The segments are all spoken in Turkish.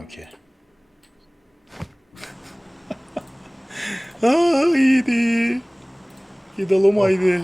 Tamam ki. Aa iyiydi. Gidelim haydi.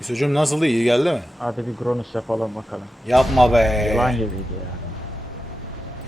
İsocuğum nasıldı? İyi geldi mi? Hadi bir Gronus yapalım bakalım. Yapma be. Yılan gibiydi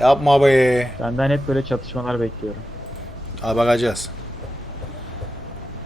ya. Yapma be. Benden hep böyle çatışmalar bekliyorum. Abi bakacağız.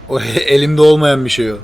O elimde olmayan bir şey o.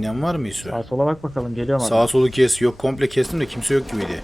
İnen var mı İso? Sağa sola bak bakalım geliyor mu? Sağa solu kes. Yok komple kestim de kimse yok gibiydi.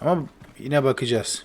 Ama yine bakacağız.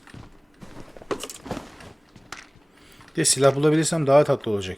Bir De silah bulabilirsem daha tatlı olacak.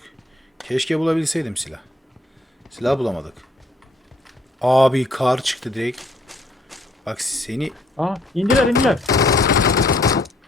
Keşke bulabilseydim silah. Silah bulamadık. Abi kar çıktı direkt. Bak seni Aa indiler indiler.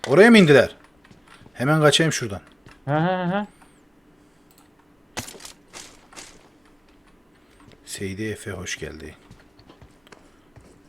oraya mı indiler? Hemen kaçayım şuradan. He he he. Seydi Efe hoş geldi.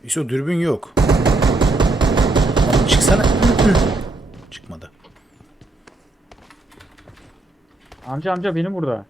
İso dürbün yok. Çıksana. Çıkmadı. Amca amca benim burada.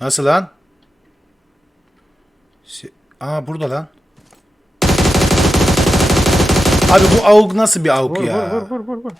Nasıl lan? Se- Aa burada lan. Abi bu avuk nasıl bir avuk Vur ya? vur vur vur vur.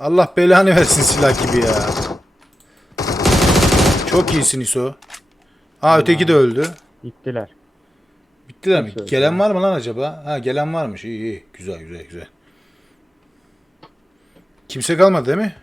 Allah belanı versin silah gibi ya. Çok iyisin İso. Aa öteki de öldü. Gittiler. Bittiler mi? Öldü Gelen var mı lan acaba? Ha gelen varmış. İyi iyi. Güzel güzel güzel. Kimse kalmadı değil mi?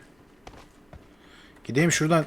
Gideyim şuradan.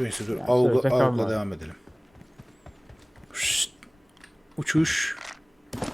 Neyse dur. Ya, Avukla, sözde avukla kalmadı. devam edelim. Şşt. Uçuş.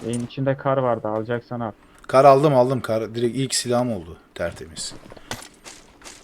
Beyin içinde kar vardı alacaksan al. Kar aldım aldım kar. Direkt ilk silahım oldu. Tertemiz.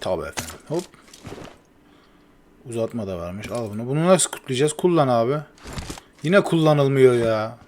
Tabii efendim. Hop. Uzatma da varmış. Al bunu. Bunu nasıl kutlayacağız? Kullan abi. Yine kullanılmıyor ya.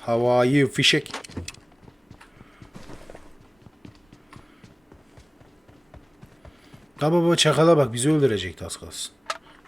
Havai fişek. Da baba çakala bak bizi öldürecekti az kalsın.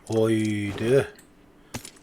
Oydi.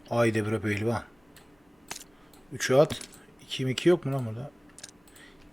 Haydi bre pehlivan. 3'ü at. 2 2 yok mu lan burada?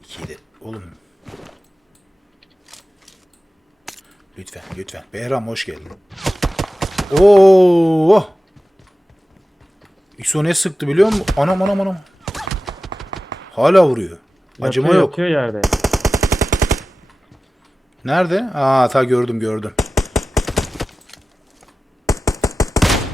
2 de. Oğlum. Lütfen lütfen. Behram hoş geldin. Oo! İso ne sıktı biliyor musun? Anam anam anam. Hala vuruyor. Acıma Yatıyor, yok. Yatıyor yerde. Nerede? Aa ta gördüm gördüm.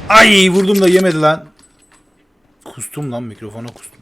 Ay vurdum da yemedi lan. Kustum lan mikrofona kustum.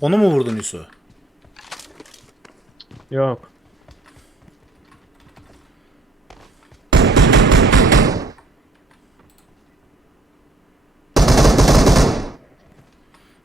Onu mu vurdun İso? Yok.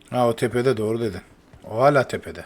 Ha o tepede doğru dedin. O hala tepede.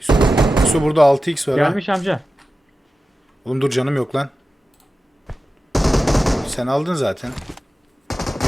İso, İso burada 6x var ha. Gelmiş amca. Oğlum dur canım yok lan. Sen aldın zaten.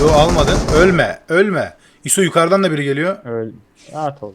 Yo almadın. Ölme. Ölme. İso yukarıdan da biri geliyor. Öl. Rahat ol.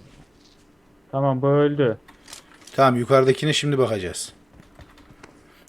Tamam bu öldü. Tamam yukarıdakine şimdi bakacağız.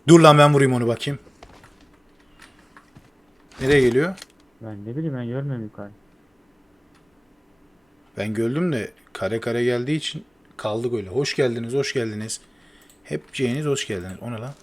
Dur lan ben vurayım onu bakayım. Nereye geliyor? Ben ne bileyim ben görmüyorum yukarı. Ben gördüm de kare kare geldiği için kaldık öyle. Hoş geldiniz, hoş geldiniz. Hep C'niz hoş geldiniz. O ne lan?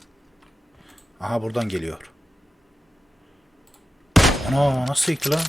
Aha buradan geliyor. Ana nasıl sekti lan?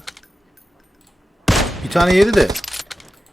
Bir tane yedi de.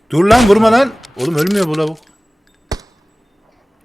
Dur lan vurma lan. Oğlum ölmüyor bu lavuk.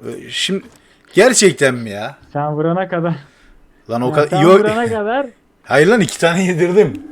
Ö- Şimdi gerçekten mi ya? Sen vurana kadar. Lan o Ya kadar sen yok. vurana kadar. Hayır lan iki tane yedirdim.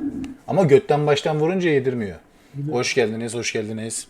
Ama götten baştan vurunca yedirmiyor. Hoş geldiniz, hoş geldiniz.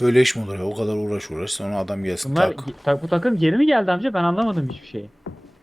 Böyle iş mi olur ya? O kadar uğraş uğraş sonra adam gelsin Bunlar tak. ta- bu takım geri mi geldi amca? Ben anlamadım hiçbir şeyi.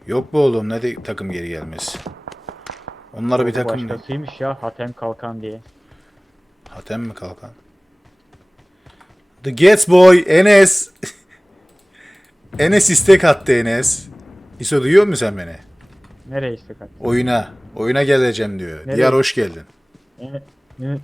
Yok bu oğlum ne de takım geri gelmez. Onlara bir takım ne? Başkasıymış ya Hatem Kalkan diye. Hatem mi kalkan? The Gets Boy Enes. Enes istek attı Enes. İso duyuyor musun sen beni? Nereye istek attı? Oyuna. Oyuna geleceğim diyor. Nereye? Diyar hoş geldin. Ene- Ene-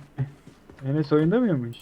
Enes oyunda mıymış?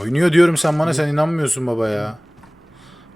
Oynuyor diyorum sen bana sen inanmıyorsun baba ya.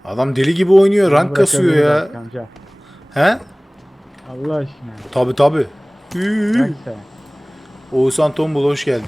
Adam deli gibi oynuyor. Rank kasıyor ya. Amca. He? Allah aşkına. Tabi tabi. Oğuzhan Tombul hoş geldin.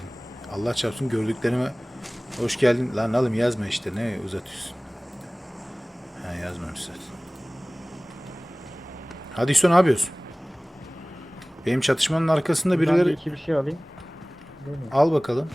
Allah çarpsın gördüklerime hoş geldin. Lan oğlum yazma işte ne uzatıyorsun. Ha yazmamış zaten. Hadi İso ne yapıyorsun? Benim çatışmanın arkasında Buradan birileri... bir iki bir şey alayım. Al bakalım.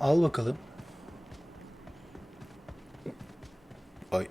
Al bakalım. Ay.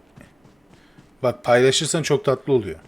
Bak paylaşırsan çok tatlı oluyor.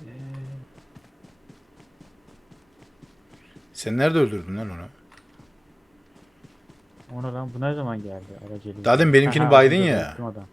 Sen nerede öldürdün lan onu? Ona lan bu ne zaman geldi araceli? Daha demin benimkini baydın ya. unuttum Adam.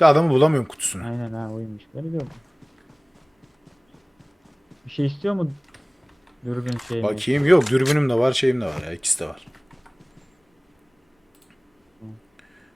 De adamı bulamıyorum kutusunu. Aynen ha oymuş. Beni gördüm. Bir şey istiyor mu? Dürbün şeyini. Bakayım yok dürbünüm de var şeyim de var ya ikisi de var.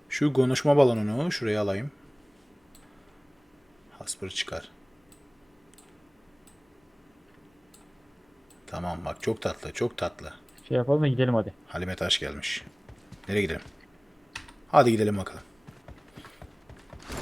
Şu konuşma balonunu şuraya alayım. Hasper çıkar. Tamam bak çok tatlı çok tatlı. Şey yapalım da gidelim hadi. Halime Taş gelmiş. Nereye gidelim? Hadi gidelim bakalım.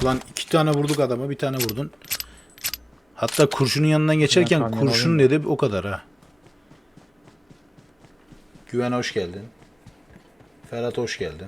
Ulan iki tane vurduk adama bir tane vurdun. Hatta kurşunun yanından geçerken kurşun dedi o kadar ha. Güven hoş geldin. Ferhat hoş geldin.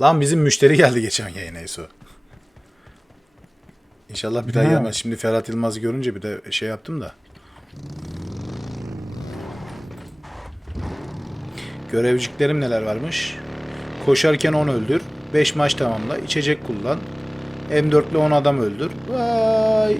Lan bizim müşteri geldi geçen yayına Esu. İnşallah bir daha Ha. gelmez. Şimdi Ferhat Yılmaz'ı görünce bir de şey yaptım da. Görevciklerim neler varmış? Koşarken 10 öldür. 5 maç tamamla. içecek kullan. M4 ile 10 adam öldür. Vay.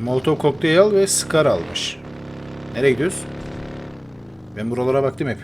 Molotov kokteyl al ve Scar almış. Nereye gidiyoruz? Ben buralara baktım hep.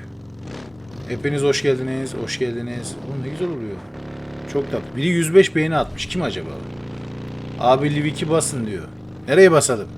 Hepiniz hoş geldiniz, hoş geldiniz. Oğlum ne güzel oluyor. Çok tatlı. Biri 105 beğeni atmış. Kim acaba? Abi Liv 2 basın diyor. Nereye basalım?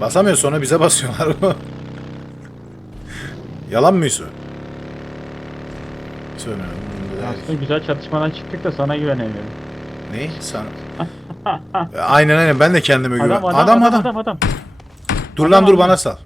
Basamıyor sonra bize basıyorlar. Yalan mı Yusuf? Sonra Aslında güzel çatışmadan çıktık da sana güvenemiyorum. ne? Sana. Aynen aynen ben de kendime güven. Adam adam adam adam. adam, Dur adam, lan dur adam. bana sal.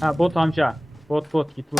Ha bot amca. Bot bot git vur.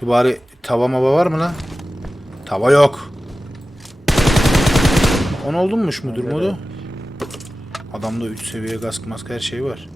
Dur bari tava mava var mı lan? Tava yok. On oldunmuş mudur de modu? Adamda 3 seviye kask mask her şey var.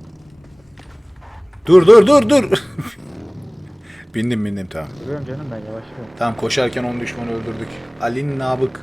Dur dur dur dur. bindim bindim tamam. Duruyorum canım ben yavaşlıyorum. Tamam koşarken 10 düşmanı öldürdük. Alin Nabık.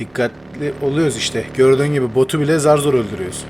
Dikkatli oluyoruz işte. Gördüğün gibi botu bile zar zor öldürüyoruz.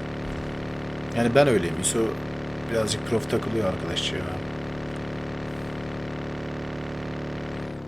Yani ben öyleyim. İso birazcık prof takılıyor arkadaşça ya.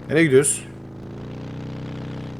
Nereye gidiyoruz?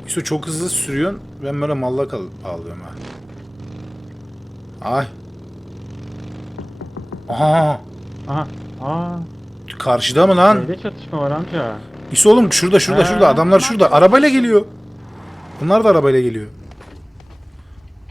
İso çok hızlı sürüyorsun. Ben böyle malla kal ağlıyorum ha. Ay. Aha. Aha. Aa. Karşıda mı lan? Neyde çatışma var amca? İso oğlum şurada şurada Ha. şurada adamlar şurada arabayla geliyor. Onlar da arabayla geliyor.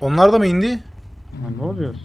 Onlar da mı indi? Ha, ne oluyor?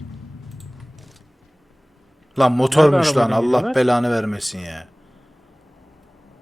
Lan motormuş lan arabayla Allah belanı vermesin ya.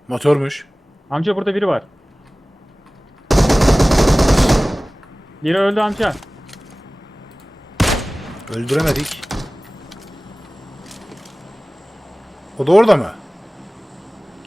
Motormuş. Amca burada biri var. Biri öldü amca. Öldüremedik. O da orada mı?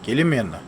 Gelin mi yanına?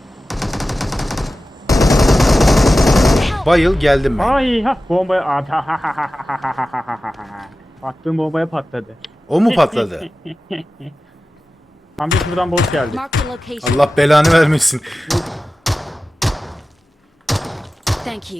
Bayıl geldim ben. Ay ha bombaya Ata- Attığım bombaya patladı. O mu patladı? Amca şuradan bot geldi. Mark the location. Allah belanı vermesin. Thank you.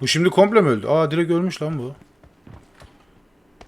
Bu şimdi komple mi öldü? Aa direkt ölmüş lan bu.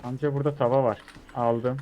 Amca burada tava var. Aldım.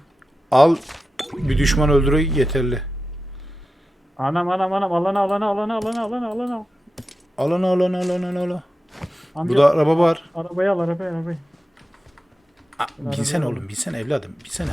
Al bir düşman öldüre yeterli. Anam anam anam alana alana alana alana alana alana. Alana alana alana alana. Amca Bu da araba var. arabayı al arabayı arabayı. Aa, oğlum binsene evladım binsene.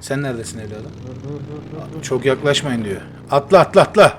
Sen neredesin evladım? Dur dur dur dur. Çok yaklaşmayın diyor. Atla atla atla.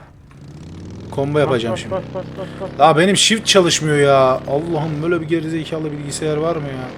Combo yapacağım Bas, şimdi. Bas bas bas bas. Daha benim shift çalışmıyor ya. Allah'ım böyle bir gerizekalı bilgisayar var mı ya?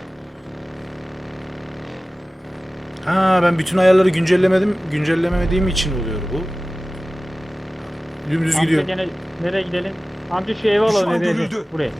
Ha ben bütün ayarları güncellemedim. Güncellemediğim için oluyor bu. Dümdüz Amca gidiyor. gene nereye gidelim? Amca şu evi alalım Düşman evi, evi. görüldü. Buraya.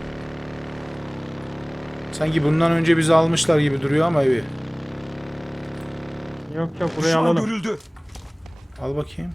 Sanki bundan önce bizi almışlar gibi duruyor ama evi. Yok yok buraya Düşman alalım. görüldü. Al bakayım.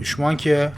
Düşman ke.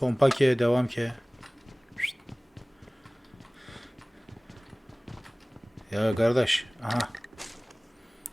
Pompa ke. Devam ke. Ya kardeş. Aha.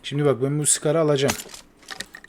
Şimdi bak ben bu skarı alacağım.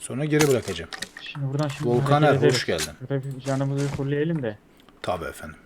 Sonra geri bırakacağım. Şimdi buradan şimdi Volkaner hareket hoş geldin. Burada bir canımızı fullleyelim de. Tabii efendim.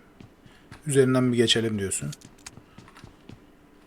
Üzerinden bir geçelim diyorsun.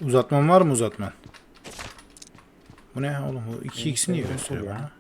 Uzatman var mı uzatman? Bu ne oğlum? Bu 2x'i niye gösteriyor ya. bana?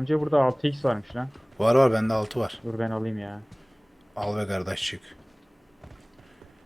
Amca burada 6x varmış lan. Var var bende 6 var. Dur ben alayım ya. Al ve kardeş çık.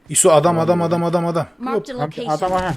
İso adam adam adam adam adam. Marked a Amca location. adam aha.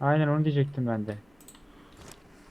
Aynen onu diyecektim ben de.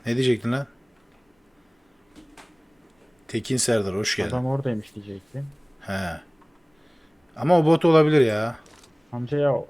Ne diyecektin lan? Tekin Serdar hoş geldin. Adam oradaymış diyecektim. He. Ama o bot olabilir ya. Amca ya o,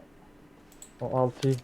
o 6'yı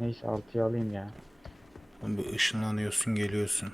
Neyse 6'yı alayım ya. Oğlum bir ışınlanıyorsun geliyorsun.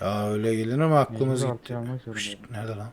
Ya öyle gelir mi aklımız Mecbur gitti. altıyı almak zorundayım. Şşt, nerede lan?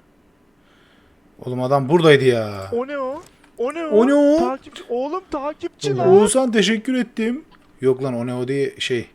Oğlum adam buradaydı ya. O ne o? O ne o? O ne o? Takipçi. Oğlum takipçi lan. Oğuzhan teşekkür ettim. Yok lan o ne o diye şey.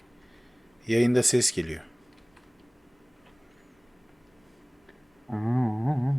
Yayında ses geliyor. Aa,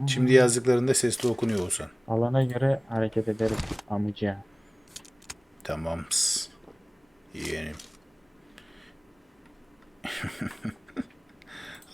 Şimdi yazdıklarında sesli okunuyor Oğuzhan. Alana göre hareket ederiz amca. Tamam. Yeğenim.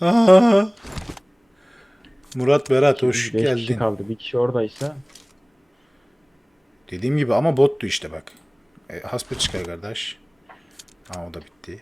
Aa! Murat Berat hoş 5 kişi geldin. kaldı. Bir kişi oradaysa Dediğim gibi ama bottu işte bak. E, hasbir çıkar kardeş. Ha o da bitti.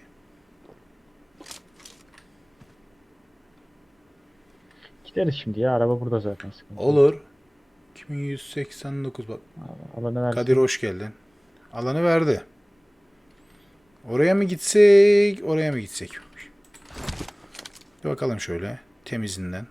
Gideriz şimdi ya. Araba burada zaten sıkıntı. yok. Olur. 2189 bak. Alana versin. Kadir hoş geldin. Alanı verdi. Oraya mı gitsek, oraya mı gitsek? Bir bakalım şöyle temizinden.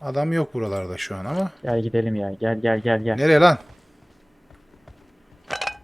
Adam yok buralarda şu an ama. Gel gidelim ya. Gel gel gel gel. Nereye lan?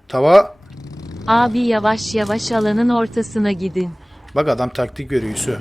Tava. Abi yavaş yavaş alanın ortasına gidin. Bak adam taktik Yusuf.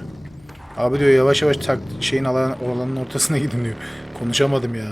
Abi diyor yavaş yavaş tak şeyin alan, alanın ortasına gidin diyor. Konuşamadım ya.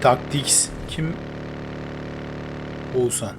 Tactics. Kim? Oğuzhan.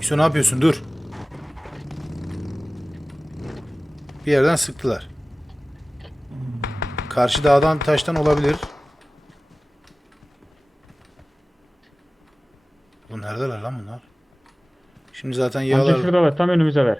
Yusuf ne yapıyorsun? Dur. Bir yerden sıktılar. Karşı dağdan taştan olabilir. Oğlum neredeler lan bunlar? Şimdi zaten Amca yağlar... şurada var. Tam önümüze ver.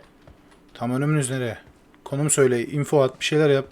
Tam önümüz nereye? Konum söyle, info at, bir şeyler yap.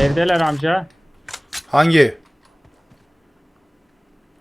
Evdeler amca. Hangi?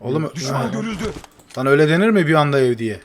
Oğlum Düşman görüldü. lan öyle denir mi bir anda ev diye?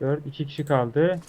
Dört iki kişi kaldı.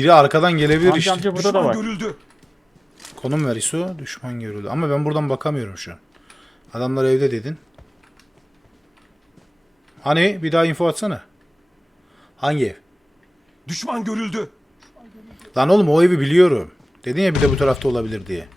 Biri arkadan gelebilir Amca işte. amca burada da Düşman var. görüldü. Konum ver İso. Düşman görüldü. Ama ben buradan bakamıyorum şu an. Adamlar evde dedin. Hani bir daha info atsana. Hangi ev? Düşman görüldü. Lan oğlum o evi biliyorum. Dedin ya bir de bu tarafta olabilir diye.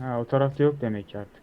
Ha o tarafta yok demek ki artık.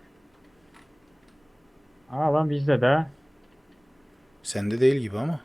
Aa lan bizde de. Sende değil gibi ama.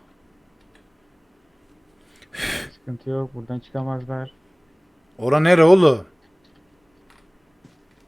Sıkıntı yok. Buradan çıkamazlar. Ora nere oğlum?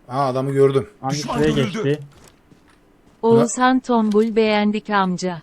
Aa adamı gördüm. Düşman şuraya görüldü. geçti. Oğuzhan Tombul beğendik amca.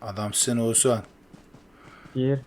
Adamsın Oğuzhan. Diğer.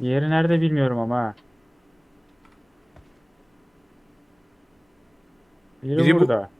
Diğeri nerede bilmiyorum ama ha. Biri, Biri bu- burada.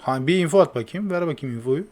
Ha, bir info at bakayım. Ver bakayım infoyu.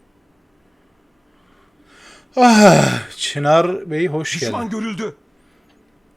Ah, Çınar Bey hoş Düşman geldin. görüldü.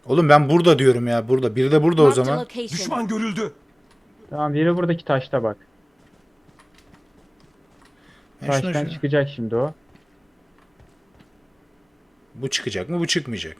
Oğlum ben burada diyorum ya. Burada. Biri de burada o zaman. Düşman görüldü. Tamam biri buradaki taşta bak. Şuna Taştan şuna- çıkacak şimdi o. Bu çıkacak mı? Bu çıkmayacak.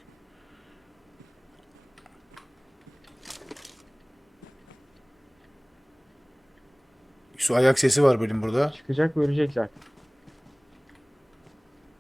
Su ayak sesi var benim burada. Çıkacak ve ölecek zaten.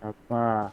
Yapma.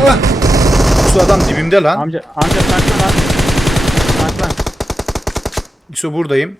Ah! Su adam dibimde lan. Amca amca saklan. Saklan. Su buradayım.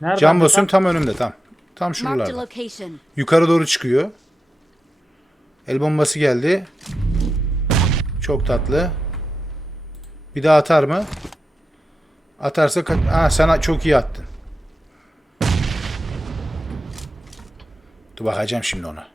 Nerede? Cam amca? basıyorum tam önümde tam. Tam şuralarda. Yukarı doğru çıkıyor. El bombası geldi. Çok tatlı. Bir daha atar mı? Atarsa ha, sana çok iyi attın. Dur bakacağım şimdi ona.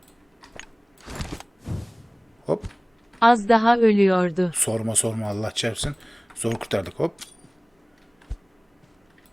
Hop. Az daha ölüyordu. Sorma sorma Allah çarpsın. Zor kurtardık hop.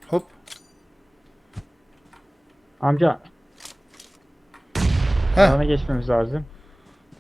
Hop. Amca Heh. bana geçmemiz lazım.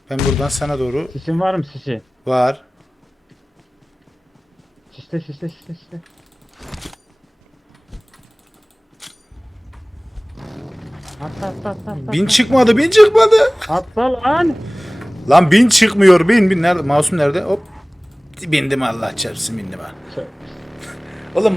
Ben buradan sana doğru Sisin var mı sisi? var. Siste siste siste siste. Atla atla atla atla. Bin çıkmadı bin çıkmadı. Atla lan. Lan bin çıkmıyor bin bin. Nerede? Masum nerede? Hop. Bindim Allah çarpsın bindim ha. Oğlum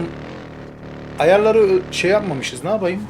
ayarları şey yapmamışız ne yapayım?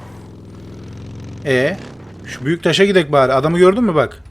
E şu büyük taşa gidek bari. Adamı gördün mü bak?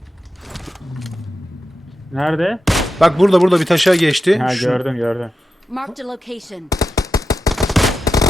Nerede? Bak burada burada bir taşa geçti. Ha Şu- gördüm gördüm. Marked a location.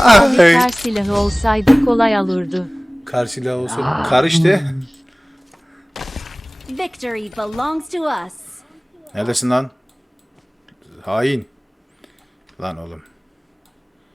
Ay. kar silahı olsaydı kolay olurdu. Kar silahı olsun. Kar işte. Victory belongs to us. Neredesin lan? Hain. Lan oğlum.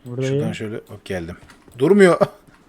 Şuradan Buradayım. şöyle hop geldim. Durmuyor.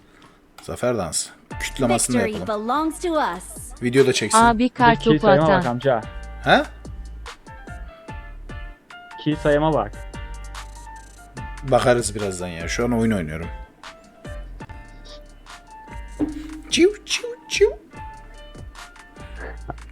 Zafer dansı. Kütlemasını Victory yapalım. belongs to us. Video da çeksin. Abi kar Kill topu sayıma bak atan. amca. He? Kill sayıma bak. Bakarız birazdan ya. Şu an oyun oynuyorum.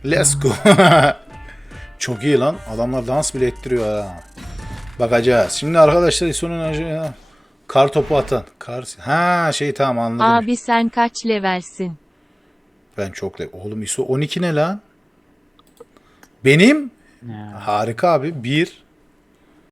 Let's go. Çok iyi lan. Adamlar dans bile ettiriyor ha. Bakacağız. Şimdi arkadaşlar sonun kar topu atan. Kar ha şey tamam anladım. Abi sen kaç levelsin? Ben çok le Oğlum ISO 12 ne lan? Benim Ya. harika abi. 1